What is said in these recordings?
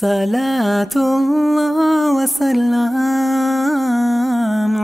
صلاة الله وسلام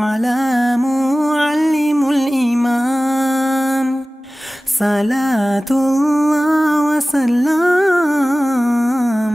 على معلم الإيمان صلاة الله وسلام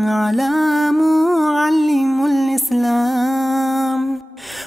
على معلم الإسلام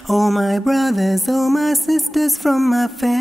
Oh my brothers, oh my sisters from my faith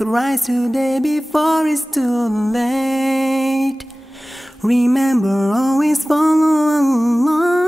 Rise today before it's too late Remember always follow Allah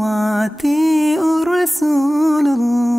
Wati'ur Rasulullah.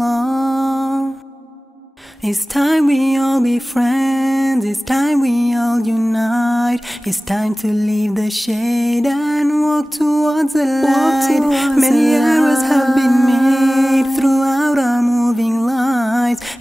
It's time we all be friends It's time we all unite. It's time to leave the shade and walk towards the light. towards Many errors have been made throughout our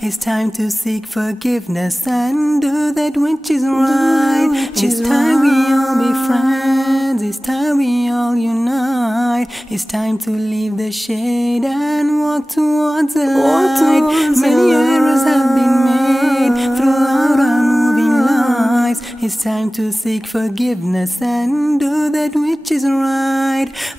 It's time to seek forgiveness and do that which is right. which It's is time we all be friends. It's time we all unite. It's time to leave the shade and walk towards the Walk light. towards the Many errors have been made throughout our moving lives. It's time to seek forgiveness and do that which is right.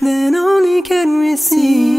Then only can we see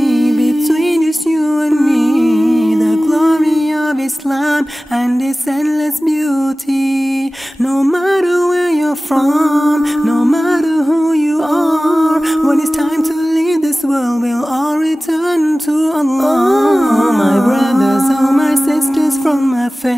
No matter where you're from, no matter who you are When it's time to leave this world, we'll all return to Allah. My brothers, oh my sisters from my faith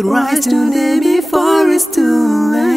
Rise today before it's too late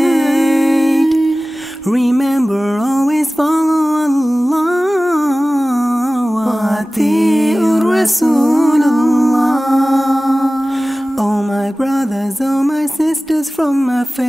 brothers, oh my sisters from my faith.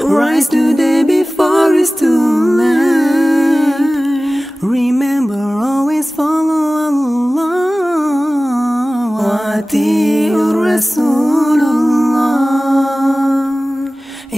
Rise today before it's too late. Remember, always follow Allah.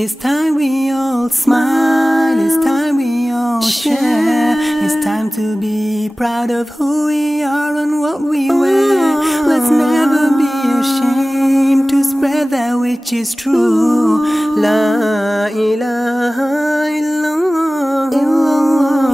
It's time we all smile It's time we all share. It's time to be proud of who we are and what we wear. Let's never ashamed to spread that which is true. La ilaha illallah.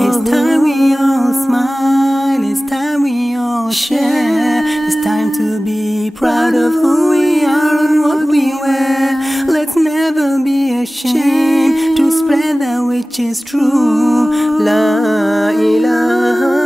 It's time we all smile It's time we all share. It's time to be proud of who we are and what we wear. Let's never be ashamed to spread that which is true. La ilaha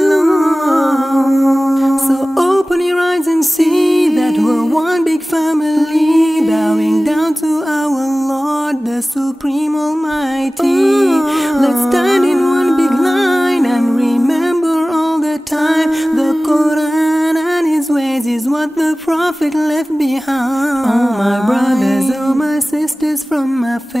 Prophet left behind. Oh my brothers, oh my sisters from my faith.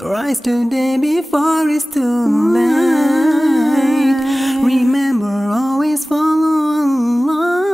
Rise today before it's too late. Mm. Remember always follow Allah.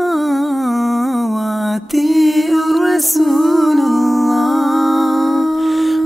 Rasulullah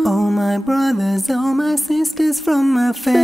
Oh my brothers, oh my sisters from my faith.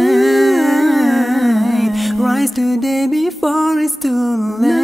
Rise today before it's too late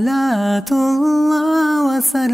صلاة الله وسلام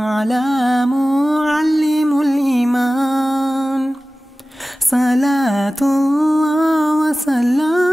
على معلم الإيمان. صلاة الله وسلام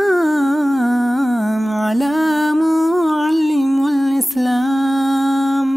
على معلم الإسلام.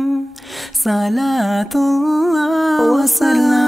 صلاة الله وسلام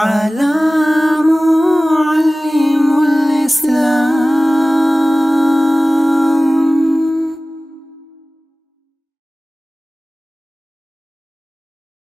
Ala